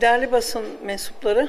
Değerli basın mensupları,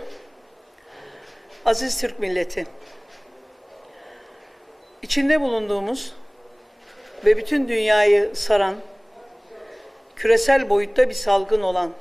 aziz Türk milleti, içinde bulunduğumuz ve bütün dünyayı saran, küresel boyutta bir salgın olan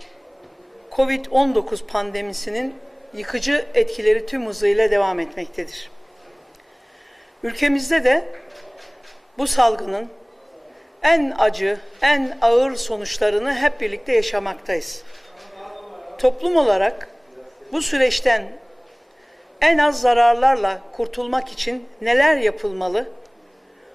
COVID-19 pandemisinin yıkıcı etkileri tüm hızıyla devam etmektedir. Ülkemizde de bu salgının en acı, en ağır sonuçlarını hep birlikte yaşamaktayız. Toplum olarak bu süreçten en az zararlarla kurtulmak için neler yapılmalı?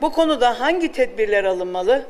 Bu konuda hangi tedbirler alınmalı?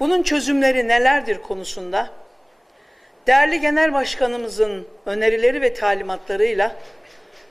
Bunun çözümleri nelerdir konusunda? Değerli Genel Başkanımızın önerileri ve talimatlarıyla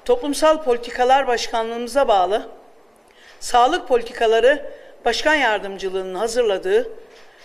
Toplumsal Politikalar Başkanlığımıza bağlı Sağlık Politikaları Başkan Yardımcılığının hazırladığı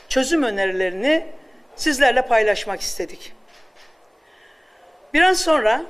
çözüm önerilerini sizlerle paylaşmak istedik. Biraz sonra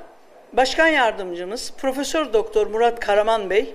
Başkan Yardımcımız Profesör Doktor Murat Karaman Bey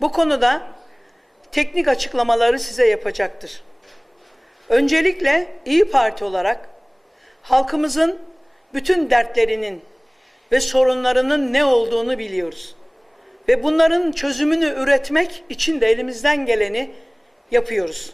bu konuda teknik açıklamaları size yapacaktır. Öncelikle İyi Parti olarak halkımızın bütün dertlerinin ve sorunlarının ne olduğunu biliyoruz. Ve bunların çözümünü üretmek için de elimizden geleni yapıyoruz.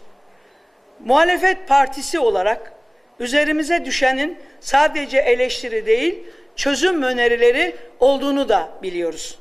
Muhalefet partisi olarak üzerimize düşenin sadece eleştiri değil, çözüm önerileri olduğunu da biliyoruz.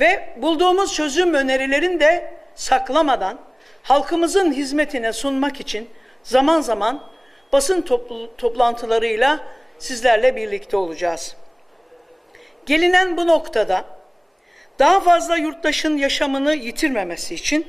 Ve bulduğumuz çözüm önerilerini de saklamadan halkımızın hizmetine sunmak için zaman zaman basın topl toplantılarıyla sizlerle birlikte olacağız. Gelinen bu noktada daha fazla yurttaşın yaşamını yitirmemesi için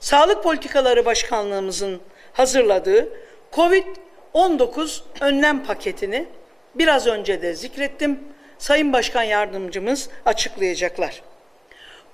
Sağlık Politikaları Başkanlığımızın hazırladığı COVID-19 önlem paketini biraz önce de zikrettim. Sayın Başkan Yardımcımız açıklayacaklar.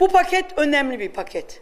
Bu paket önemli bir paket.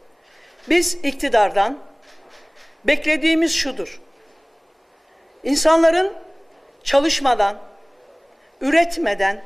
Biz iktidardan beklediğimiz şudur. İnsanların çalışmadan, üretmeden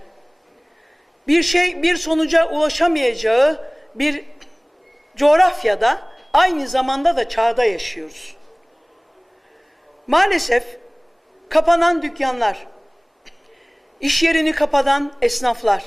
bir şey bir sonuca ulaşamayacağı bir coğrafyada aynı zamanda da çağda yaşıyoruz. Maalesef kapanan dükkanlar, iş yerini kapatan esnaflar,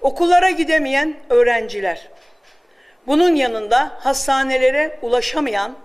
okullara gidemeyen öğrenciler, bunun yanında hastanelere ulaşamayan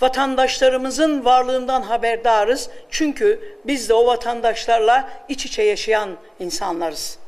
vatandaşlarımızın varlığından haberdarız. Çünkü biz de o vatandaşlarla iç içe yaşayan insanlarız.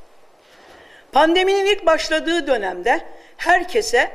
Pandeminin ilk başladığı dönemde herkese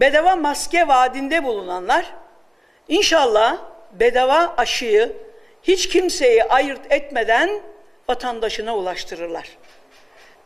bedava maske vaadinde bulunanlar inşallah bedava aşıyı hiç kimseyi ayırt etmeden vatandaşına ulaştırırlar.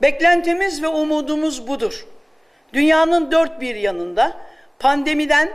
Beklentimiz ve umudumuz budur. Dünyanın dört bir yanında pandemiden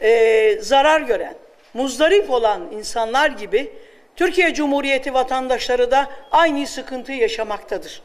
e, zarar gören, muzdarip olan insanlar gibi Türkiye Cumhuriyeti vatandaşları da aynı sıkıntıyı yaşamaktadır.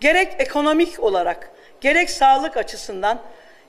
Gerek ekonomik olarak, gerek sağlık açısından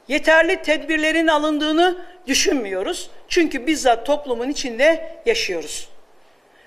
yeterli tedbirlerin alındığını düşünmüyoruz. Çünkü bizzat toplumun içinde yaşıyoruz.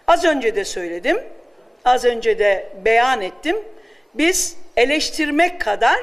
Az önce de söyledim, az önce de beyan ettim. Biz eleştirmek kadar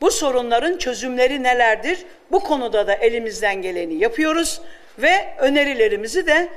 bu sorunların çözümleri nelerdir? Bu konuda da elimizden geleni yapıyoruz ve önerilerimizi de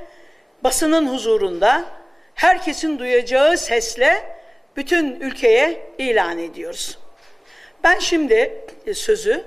basının huzurunda herkesin duyacağı sesle bütün ülkeye ilan ediyoruz. Ben şimdi sözü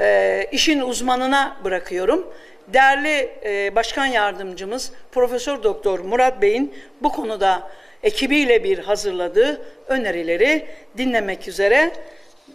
e, işin uzmanına bırakıyorum. Değerli e, Başkan Yardımcımız Profesör Doktor Murat Bey'in bu konuda ekibiyle bir hazırladığı önerileri dinlemek üzere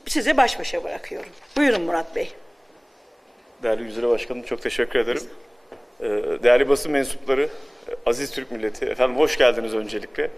size baş başa bırakıyorum. Buyurun Murat Bey. Değerli Güzide Başkanım çok teşekkür ederim. Ee, değerli basın mensupları, aziz Türk milleti, efendim hoş geldiniz öncelikle.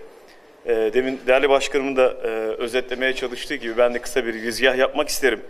Ee, demin değerli başkanımın da e, özetlemeye çalıştığı gibi ben de kısa bir girizgah yapmak isterim.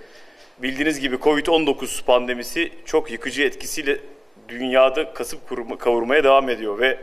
Bildiğiniz gibi Covid-19 pandemisi çok yıkıcı etkisiyle dünyada kasıp kavurmaya devam ediyor ve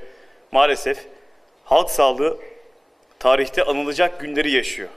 maalesef halk sağlığı tarihte anılacak günleri yaşıyor.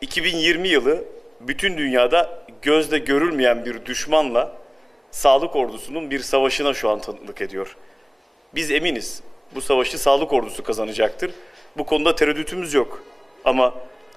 2020 yılı bütün dünyada gözle görülmeyen bir düşmanla sağlık ordusunun bir savaşına şu an tanıklık ediyor. Biz eminiz bu savaşı sağlık ordusu kazanacaktır. Bu konuda tereddütümüz yok. Ama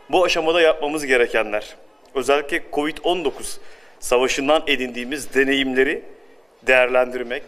bu aşamada yapmamız gerekenler, özellikle Covid-19 savaşından edindiğimiz deneyimleri değerlendirmek,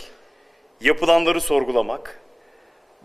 yapılanları sorgulamak,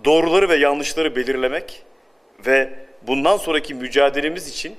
doğruları ve yanlışları belirlemek ve bundan sonraki mücadelemiz için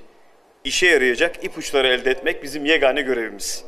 işe yarayacak ipuçları elde etmek bizim yegane görevimiz.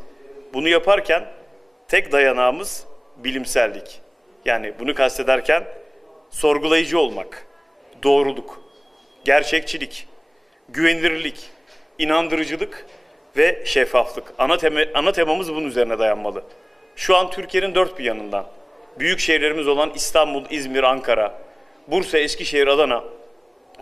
Bunu yaparken tek dayanağımız bilimsellik. Yani bunu kastederken sorgulayıcı olmak, doğruluk, gerçekçilik, güvenilirlik, inandırıcılık ve şeffaflık. Ana, tema, ana temamız bunun üzerine dayanmalı. Şu an Türkiye'nin dört bir yanından, büyük şehirlerimiz olan İstanbul, İzmir, Ankara, Bursa, Eskişehir, Adana,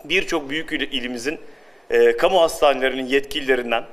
birçok büyük ilimizin e, kamu hastanelerinin yetkililerinden,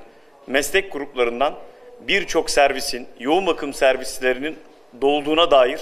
meslek gruplarından birçok servisin, yoğun bakım servislerinin dolduğuna dair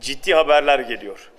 ciddi haberler geliyor.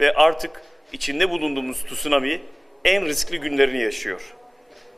Ve artık içinde bulunduğumuz tsunami en riskli günlerini yaşıyor.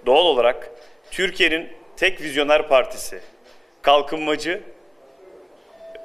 Doğal olarak Türkiye'nin tek vizyoner partisi, kalkınmacı,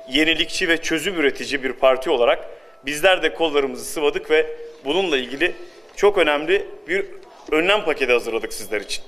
yenilikçi ve çözüm üretici bir parti olarak bizler de kollarımızı sıvadık ve bununla ilgili çok önemli bir önlem paketi hazırladık sizler için.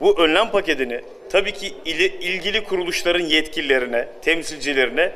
Bu önlem paketini tabii ki ilgili kuruluşların yetkililerine, temsilcilerine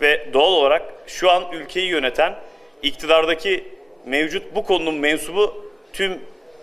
ve doğal olarak şu an ülkeyi yöneten iktidardaki mevcut bu konunun mensubu tüm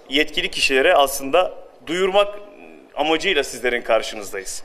yetkili kişilere aslında duyurmak amacıyla sizlerin karşınızdayız.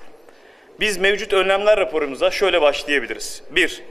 Biz mevcut önlemler raporumuza şöyle başlayabiliriz. 1.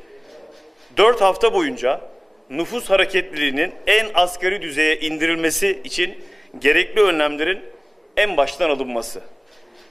4 hafta boyunca nüfus hareketliliğinin en asgari düzeye indirilmesi için gerekli önlemlerin en baştan alınması.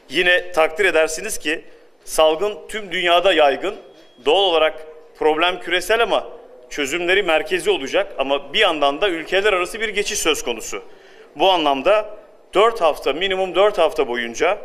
Yine takdir edersiniz ki salgın tüm dünyada yaygın. Doğal olarak problem küresel ama çözümleri merkezi olacak ama bir yandan da ülkeler arası bir geçiş söz konusu. Bu anlamda 4 hafta minimum 4 hafta boyunca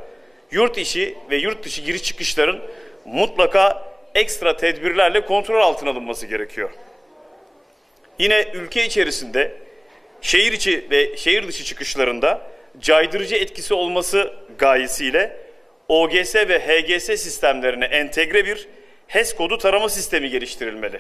yurt içi ve yurt dışı giriş çıkışların mutlaka ekstra tedbirlerle kontrol altına alınması gerekiyor. Yine ülke içerisinde şehir içi ve şehir dışı çıkışlarında caydırıcı etkisi olması gayesiyle OGS ve HGS sistemlerine entegre bir HES kodu tarama sistemi geliştirilmeli.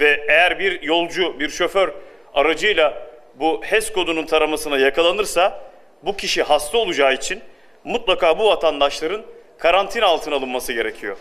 Ve eğer bir yolcu, bir şoför aracıyla bu HES kodunun taramasına yakalanırsa bu kişi hasta olacağı için mutlaka bu vatandaşların karantina altına alınması gerekiyor.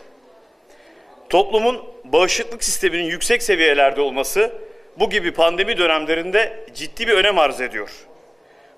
Toplumun bağışıklık sisteminin yüksek seviyelerde olması bu gibi pandemi dönemlerinde ciddi bir önem arz ediyor.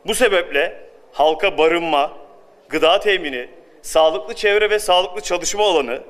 Bu sebeple halka barınma, gıda temini, sağlıklı çevre ve sağlıklı çalışma alanı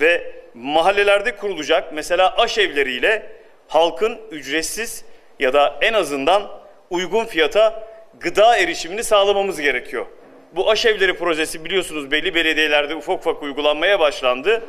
ve mahallelerde kurulacak mesela aşevleriyle halkın ücretsiz ya da en azından uygun fiyata gıda erişimini sağlamamız gerekiyor. Bu aşevleri projesi biliyorsunuz belli belediyelerde ufak ufak uygulanmaya başlandı.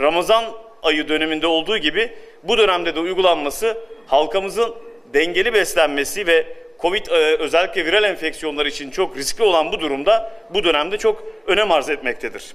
Ramazan ayı döneminde olduğu gibi bu dönemde de uygulanması halkımızın dengeli beslenmesi ve Covid e, özellikle viral enfeksiyonlar için çok riskli olan bu durumda bu dönemde çok önem arz etmektedir.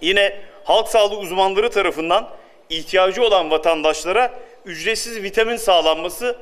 Yine halk sağlığı uzmanları tarafından ihtiyacı olan vatandaşlara ücretsiz vitamin sağlanması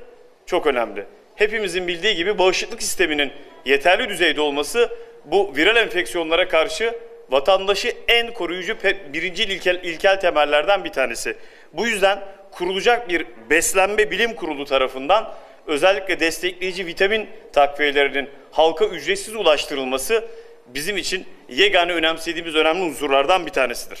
çok önemli. Hepimizin bildiği gibi bağışıklık sisteminin yeterli düzeyde olması bu viral enfeksiyonlara karşı vatandaşı en koruyucu birinci ilkel, ilkel temellerden bir tanesi. Bu yüzden kurulacak bir beslenme bilim kurulu tarafından özellikle destekleyici vitamin takviyelerinin halka ücretsiz ulaştırılması bizim için yegane önemsediğimiz önemli unsurlardan bir tanesidir.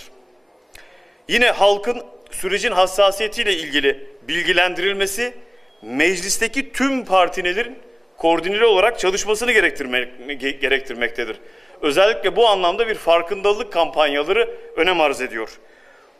Yine halkın sürecin hassasiyetiyle ilgili bilgilendirilmesi meclisteki tüm partilerin koordineli olarak çalışmasını gerektirmek, gerektirmektedir. Özellikle bu anlamda bir farkındalık kampanyaları önem arz ediyor.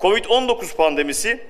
Covid-19 pandemisi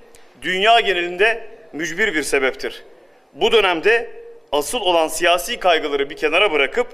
dünya genelinde mücbir bir sebeptir. Bu dönemde asıl olan siyasi kaygıları bir kenara bırakıp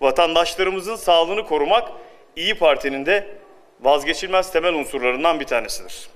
vatandaşlarımızın sağlığını korumak İyi Parti'nin de vazgeçilmez temel unsurlarından bir tanesidir.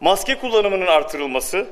Maske kullanımının artırılması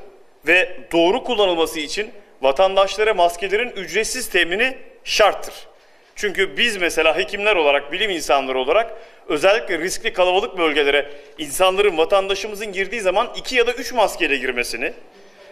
ve doğru kullanılması için vatandaşlara maskelerin ücretsiz temini şarttır. Çünkü biz mesela hekimler olarak, bilim insanları olarak özellikle riskli kalabalık bölgelere insanların, vatandaşımızın girdiği zaman iki ya da üç maskeyle girmesini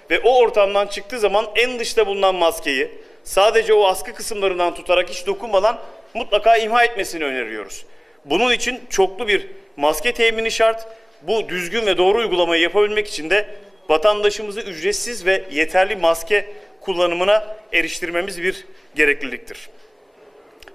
ve o ortamdan çıktığı zaman en dışta bulunan maskeyi sadece o askı kısımlarından tutarak hiç dokunmadan mutlaka imha etmesini öneriyoruz. Bunun için çoklu bir maske temini şart. Bu düzgün ve doğru uygulamayı yapabilmek için de vatandaşımızı ücretsiz ve yeterli maske kullanımına eriştirmemiz bir gerekliliktir.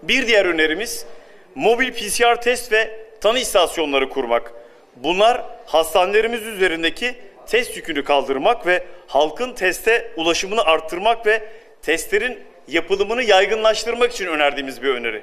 Bir diğer önerimiz mobil PCR test ve tanı istasyonları kurmak. Bunlar hastanelerimiz üzerindeki test yükünü kaldırmak ve halkın teste ulaşımını arttırmak ve testlerin yapılımını yaygınlaştırmak için önerdiğimiz bir öneri.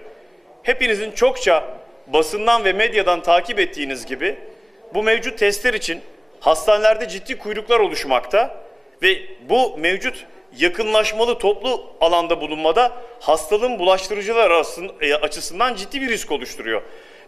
Hepinizin çokça basından ve medyadan takip ettiğiniz gibi bu mevcut testler için hastanelerde ciddi kuyruklar oluşmakta ve bu mevcut yakınlaşmalı toplu alanda bulunmada hastalığın bulaştırıcılar e, açısından ciddi bir risk oluşturuyor.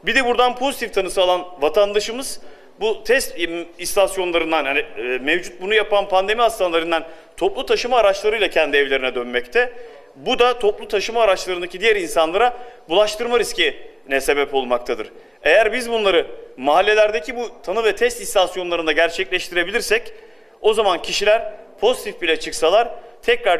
Bir de buradan pozitif tanısı alan vatandaşımız bu test istasyonlarından yani e, mevcut bunu yapan pandemi hastalarından toplu taşıma araçlarıyla kendi evlerine dönmekte. Bu da toplu taşıma araçlarındaki diğer insanlara bulaştırma riskine sebep olmaktadır. Eğer biz bunları mahallelerdeki bu tanı ve test istasyonlarında gerçekleştirebilirsek o zaman kişiler pozitif bile çıksalar tekrar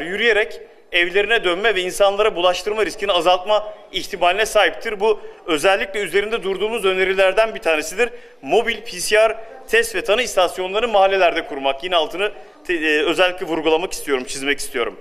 yürüyerek evlerine dönme ve insanlara bulaştırma riskini azaltma ihtimaline sahiptir. Bu özellikle üzerinde durduğumuz önerilerden bir tanesidir. Mobil PCR test ve tanı istasyonlarını mahallelerde kurmak. Yine altını e, özellikle vurgulamak istiyorum, çizmek istiyorum.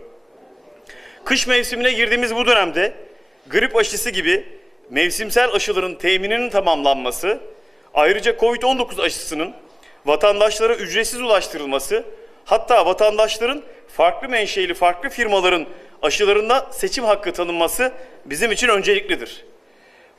Kış mevsimine girdiğimiz bu dönemde grip aşısı gibi mevsimsel aşıların temininin tamamlanması, ayrıca Covid-19 aşısının vatandaşlara ücretsiz ulaştırılması, hatta vatandaşların farklı menşeili farklı firmaların aşılarında seçim hakkı tanınması bizim için önceliklidir.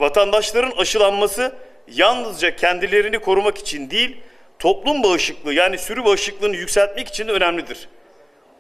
Vatandaşların aşılanması yalnızca kendilerini korumak için değil, toplum bağışıklığı yani sürü bağışıklığını yükseltmek için de önemlidir.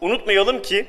Unutmayalım ki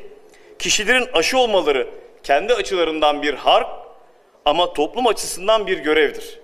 kişilerin aşı olmaları kendi açılarından bir harp ama toplum açısından bir görevdir.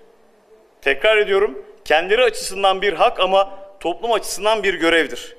Tekrar ediyorum, kendileri açısından bir hak ama toplum açısından bir görevdir.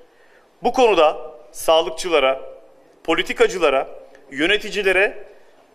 Bu konuda sağlıkçılara, politikacılara, yöneticilere,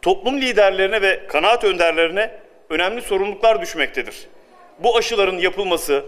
toplum liderlerine ve kanaat önderlerine önemli sorumluluklar düşmektedir. Bu aşıların yapılması,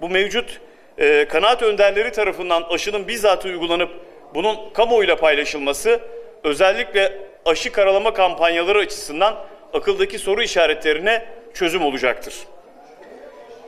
bu mevcut e, kanaat önderleri tarafından aşının bizzat uygulanıp bunun kamuoyuyla paylaşılması özellikle aşı karalama kampanyaları açısından akıldaki soru işaretlerine çözüm olacaktır.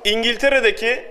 İngiltere'deki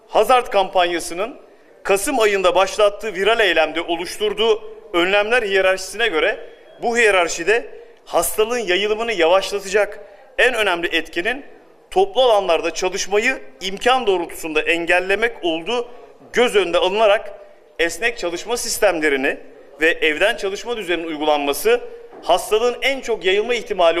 Hazard kampanyasının Kasım ayında başlattığı viral eylemde oluşturduğu önlemler hiyerarşisine göre bu hiyerarşide hastalığın yayılımını yavaşlatacak en önemli etkenin toplu alanlarda çalışmayı imkan doğrultusunda engellemek olduğu göz önünde alınarak esnek çalışma sistemlerini ve evden çalışma düzeninin uygulanması hastalığın en çok yayılma ihtimali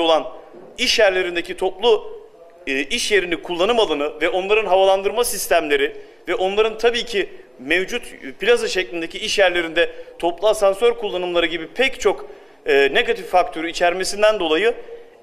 olan iş yerlerindeki toplu e, iş yerini kullanım alanı ve onların havalandırma sistemleri ve onların tabii ki mevcut plaza şeklindeki iş yerlerinde toplu asansör kullanımları gibi pek çok e, negatif faktörü içermesinden dolayı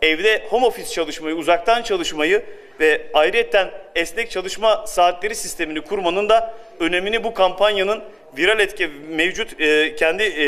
evde home office çalışmayı, uzaktan çalışmayı ve ayrıyetten esnek çalışma saatleri sistemini kurmanın da önemini bu kampanyanın viral etki mevcut e, kendi e,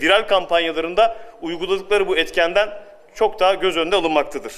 viral kampanyalarında uyguladıkları bu etkenden çok daha göz önünde alınmaktadır.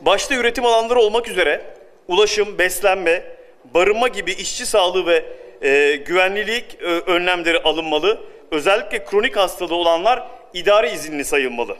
Başta üretim alanları olmak üzere ulaşım, beslenme, barınma gibi işçi sağlığı ve e, güvenlilik e, önlemleri alınmalı. Özellikle kronik hastalığı olanlar idari izinli sayılmalı.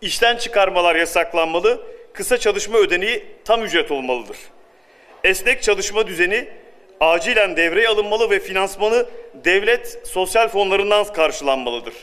İşten çıkarmalar yasaklanmalı. Kısa çalışma ödeneği tam ücret olmalıdır. Esnek çalışma düzeni acilen devreye alınmalı ve finansmanı devlet sosyal fonlarından karşılanmalıdır.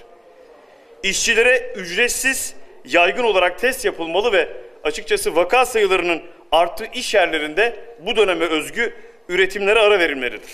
İşçilere ücretsiz yaygın olarak test yapılmalı ve açıkçası vaka sayılarının arttığı iş yerlerinde bu döneme özgü üretimlere ara verilmelidir.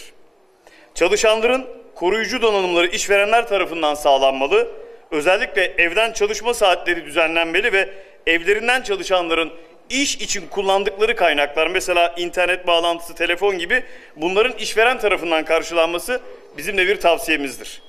Çalışanların koruyucu donanımları işverenler tarafından sağlanmalı, özellikle evden çalışma saatleri düzenlenmeli ve evlerinden çalışanların iş için kullandıkları kaynaklar mesela internet bağlantısı, telefon gibi bunların işveren tarafından karşılanması bizim de bir tavsiyemizdir.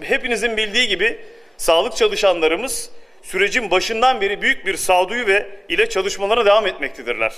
Hepinizin bildiği gibi sağlık çalışanlarımız sürecin başından beri büyük bir sağduyu ve ile çalışmalarına devam etmektedirler.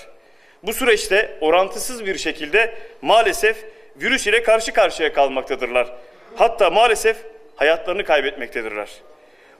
Bu süreçte orantısız bir şekilde maalesef virüs ile karşı karşıya kalmaktadırlar. Hatta maalesef hayatlarını kaybetmektedirler.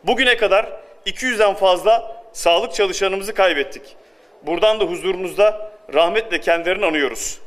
Bugüne kadar 200'den fazla sağlık çalışanımızı kaybettik. Buradan da huzurunuzda rahmetle kendilerini anıyoruz.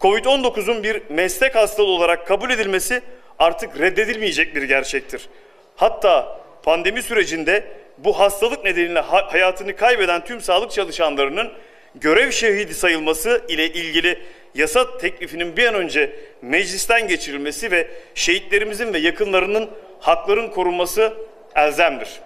Covid-19'un bir meslek hastalığı olarak kabul edilmesi artık reddedilmeyecek bir gerçektir. Hatta pandemi sürecinde bu hastalık nedeniyle ha- hayatını kaybeden tüm sağlık çalışanlarının görev şehidi sayılması ile ilgili yasa teklifinin bir an önce meclisten geçirilmesi ve şehitlerimizin ve yakınlarının hakların korunması elzemdir.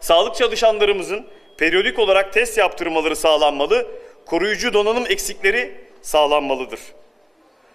Sağlık çalışanlarımızın periyodik olarak test yaptırmaları sağlanmalı, koruyucu donanım eksikleri sağlanmalıdır.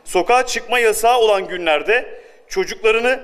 Sokağa çıkma yasağı olan günlerde çocuklarını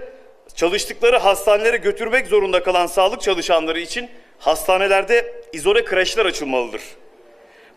çalıştıkları hastanelere götürmek zorunda kalan sağlık çalışanları için hastanelerde izole kreşler açılmalıdır.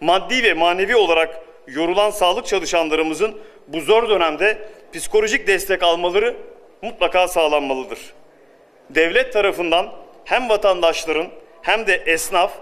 Maddi ve manevi olarak yorulan sağlık çalışanlarımızın bu zor dönemde psikolojik destek almaları mutlaka sağlanmalıdır. Devlet tarafından hem vatandaşların hem de esnaf,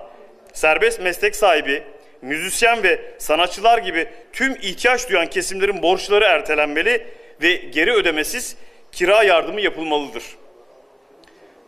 serbest meslek sahibi, müzisyen ve sanatçılar gibi tüm ihtiyaç duyan kesimlerin borçları ertelenmeli ve geri ödemesiz kira yardımı yapılmalıdır.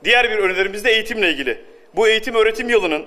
Diğer bir önerimiz de eğitimle ilgili. Bu eğitim öğretim yılının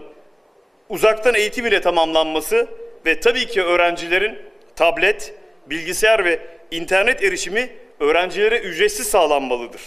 uzaktan eğitim ile tamamlanması ve tabii ki öğrencilerin tablet, bilgisayar ve internet erişimi öğrencilere ücretsiz sağlanmalıdır.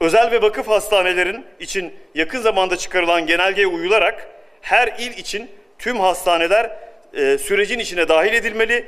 Özel ve vakıf hastanelerin için yakın zamanda çıkarılan genelgeye uyularak her il için tüm hastaneler e, sürecin içine dahil edilmeli.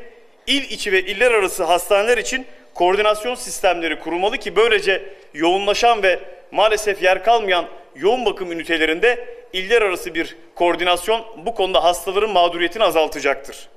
İl içi ve iller arası hastaneler için koordinasyon sistemleri kurulmalı ki böylece yoğunlaşan ve maalesef yer kalmayan yoğun bakım ünitelerinde iller arası bir koordinasyon bu konuda hastaların mağduriyetini azaltacaktır.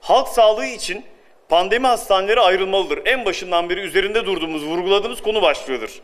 Halk sağlığı için pandemi hastaneleri ayrılmalıdır. En başından beri üzerinde durduğumuz, vurguladığımız konu başlıyordur.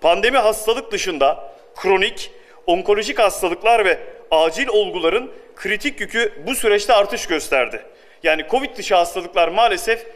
Pandemi hastalık dışında kronik, onkolojik hastalıklar ve acil olguların kritik yükü bu süreçte artış gösterdi. Yani Covid dışı hastalıklar maalesef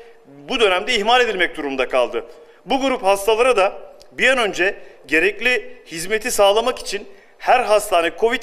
bu dönemde ihmal edilmek durumunda kaldı. Bu grup hastalara da bir an önce gerekli hizmeti sağlamak için her hastane Covid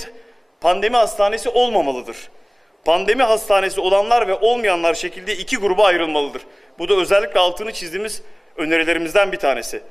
pandemi hastanesi olmamalıdır. Pandemi hastanesi olanlar ve olmayanlar şekilde iki gruba ayrılmalıdır. Bu da özellikle altını çizdiğimiz önerilerimizden bir tanesi.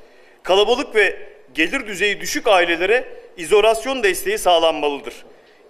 Kalabalık ve gelir düzeyi düşük ailelere izolasyon desteği sağlanmalıdır.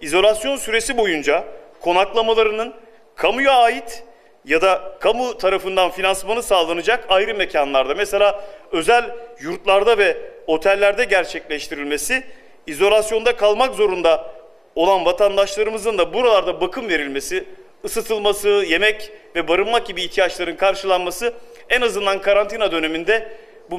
İzolasyon süresi boyunca konaklamalarının kamuya ait ya da kamu tarafından finansmanı sağlanacak ayrı mekanlarda mesela özel yurtlarda ve otellerde gerçekleştirilmesi, izolasyonda kalmak zorunda olan vatandaşlarımızın da buralarda bakım verilmesi, ısıtılması, yemek ve barınmak gibi ihtiyaçların karşılanması en azından karantina döneminde bu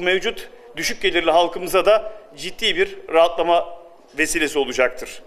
mevcut düşük gelirli halkımıza da ciddi bir rahatlama vesilesi olacaktır.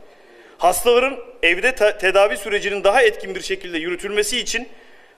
Hastaların evde tedavi sürecinin daha etkin bir şekilde yürütülmesi için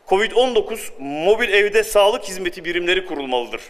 COVID-19 mobil evde sağlık hizmeti birimleri kurulmalıdır.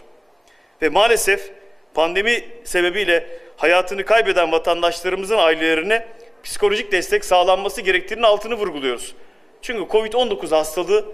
Ve maalesef pandemi sebebiyle hayatını kaybeden vatandaşlarımızın ailelerine psikolojik destek sağlanması gerektiğinin altını vurguluyoruz. Çünkü COVID-19 hastalığı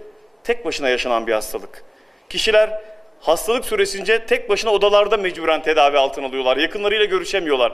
tek başına yaşanan bir hastalık. Kişiler hastalık süresince tek başına odalarda mecburen tedavi altına alıyorlar. Yakınlarıyla görüşemiyorlar.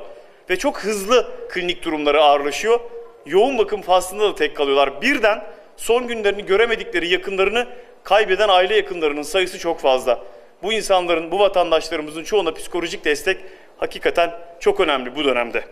Ve çok hızlı klinik durumları ağırlaşıyor. Yoğun bakım faslında da tek kalıyorlar. Birden son günlerini göremedikleri yakınlarını kaybeden aile yakınlarının sayısı çok fazla. Bu insanların, bu vatandaşlarımızın çoğuna psikolojik destek hakikaten çok önemli bu dönemde.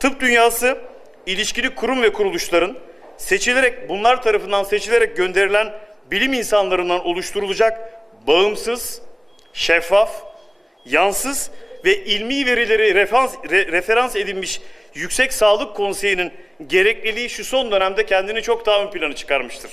Tıp dünyası ilişkili kurum ve kuruluşların seçilerek bunlar tarafından seçilerek gönderilen bilim insanlarından oluşturulacak bağımsız, şeffaf, yansız ve ilmi verileri referans, re, referans edilmiş Yüksek Sağlık Konseyi'nin gerekliliği şu son dönemde kendini çok daha ön plana çıkarmıştır.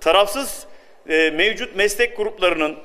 Tarafsız e, mevcut meslek gruplarının,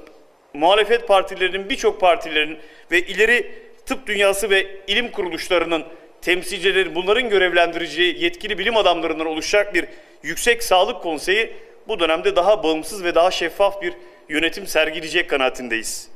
muhalefet partilerinin, birçok partilerin ve ileri tıp dünyası ve ilim kuruluşlarının temsilcileri, bunların görevlendireceği yetkili bilim adamlarından oluşacak bir Yüksek Sağlık Konseyi bu dönemde daha bağımsız ve daha şeffaf bir yönetim sergileyecek kanaatindeyiz.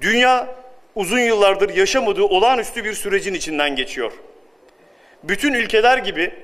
Dünya uzun yıllardır yaşamadığı olağanüstü bir sürecin içinden geçiyor. Bütün ülkeler gibi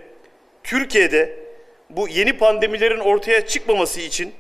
Türkiye'de bu yeni pandemilerin ortaya çıkmaması için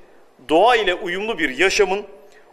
doğa ile uyumlu bir yaşamın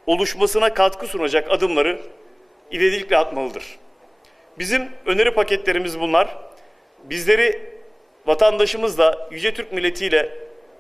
oluşmasına katkı sunacak adımları ivedilikle atmalıdır. Bizim öneri paketlerimiz bunlar. Bizleri vatandaşımızla, Yüce Türk milletiyle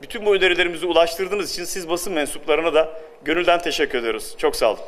bütün bu önerilerimizi ulaştırdığınız için siz basın mensuplarına da gönülden teşekkür ediyoruz. Çok sağ olun.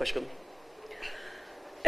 Başkanım.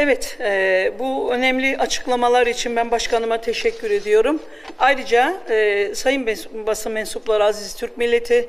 Evet, e, bu önemli açıklamalar için ben başkanıma teşekkür ediyorum. Ayrıca e, sayın basın mensupları aziz Türk milleti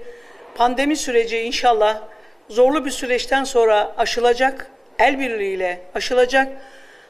pandemi süreci inşallah zorlu bir süreçten sonra aşılacak, el birliğiyle aşılacak.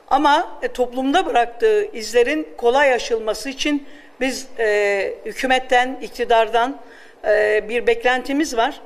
Ama e, toplumda bıraktığı izlerin kolay aşılması için biz e, hükümetten, iktidardan e, bir beklentimiz var.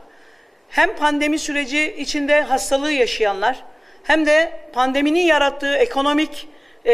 Hem pandemi süreci içinde hastalığı yaşayanlar, hem de pandeminin yarattığı ekonomik e,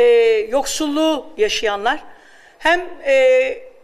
yoksulluğu yaşayanlar, hem e,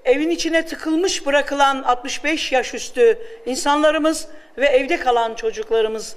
evin içine tıkılmış bırakılan 65 yaş üstü insanlarımız ve evde kalan çocuklarımız,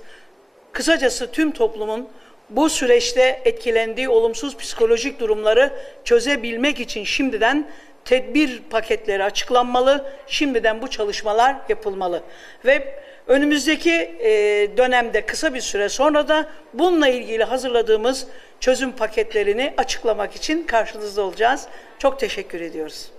kısacası tüm toplumun bu süreçte etkilendiği olumsuz psikolojik durumları çözebilmek için şimdiden tedbir paketleri açıklanmalı, şimdiden bu çalışmalar yapılmalı. Ve önümüzdeki e, dönemde kısa bir süre sonra da bununla ilgili hazırladığımız çözüm paketlerini açıklamak için karşınızda olacağız. Çok teşekkür ediyoruz.